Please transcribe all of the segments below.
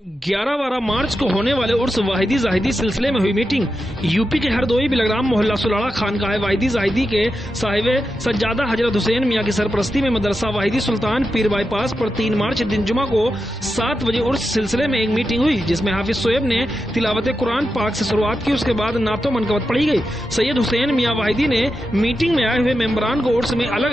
ग्यारह बारह मार्च को होने वाले उर्स वाहिदी जाहिदी सिलसिले में हुई मीटिंग। यूपी के हरदोई बिलग्राम मोहल्ला सुलाड़ा खान का है। वाहिदी जाहिदी के साहिब सज्जादा हज़रत हुसैन मियाँ की सरपरस्ती में मदरसा वाहिदी सुल्तान पीर बाईपास पर तीन मार्च दिन जुमा को सात बजे उर्स सिलसिले में एक मीटिंग हुई, जिसमें हाफिज सोएब ने तिलावत कुरान पाक से शुरुआत की, उसके बाद नातो मनकवत पढ़ी गई। सैयद हुसैन मियाँ वाहिदी ने मीटिंग में आए हुए मेम्बरान को उर्स में अलग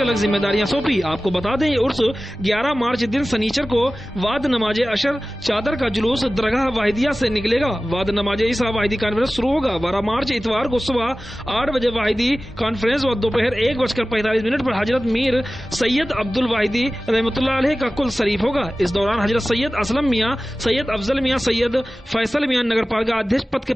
अलग जिम्मेदारियाँ सौंपी। आपको बता दें, ये उर्स ग्यारह मार्च दिन सनीचर को वाद नमाज़ अशर चादर का जुलूस दरगाह वाहिदिया से निकलेगा। वाद नमाज़ ईसा वाहिदी कॉन्फ्रेंस शुरू होगा। बारह मार्च इतवार को सुबह आठ बजे वाहिदी कॉन्फ्रेंस व दोपहर एक बजकर पैंतालीस मिनट पर हज़रत मीर सैयद अब्दुल वाहिदी रहमतुल्लाह का कुल शरीफ होगा। इस दौरान हज़रत सैयद असलम मियाँ, सैयद अफजल मियाँ, सैयद फैसल मियाँ नगर पालिका अध्यक्ष पद के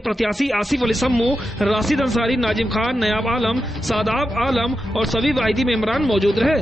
प्रत्याशी आसिफ अली सम्मू, राशिद अंसारी, नाजिम खान, नयाब आलम, सादाब आलम और सभी वाहिदी मेम्बरान मौजूद रहे।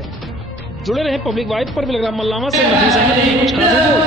जुड़े रहे पब्लिक वाइब पर बिलग्राम मल्लामा से। नफीस अहमद, कुछ खास